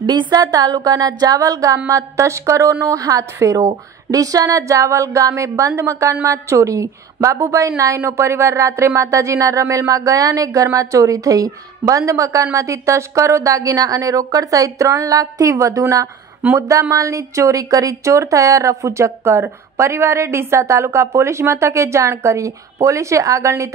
ડીસા તાલુકાના જાવલ ગામમાં તસ્કરોનો હાથ ફેરો. ડીસાના જાવલ ગામે બંધ મકાનમાં ચોરી. બાબુભાઈ નાયનો પરિવાર રાત્રે માતાજીના રમેલમાં ગયાને ઘરમાં ચોરી થઈ. બંધ મકાનમાંથી તસ્કરો દાગીના અને રોકડ સહિત ત્રણ લાખથી વધુના મુદ્દામાલની ચોરી કરી ચોર થયા રફુચક્કર પરિવારે ડીસા તાલુકા પોલીસ મથકે જાણ કરી. પોલીસે આગળની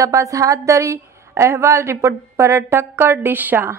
તપાસ હાથ ધરી. અહેવાલ રિપોર્ટ ભરત ઠક્કર ડીસા.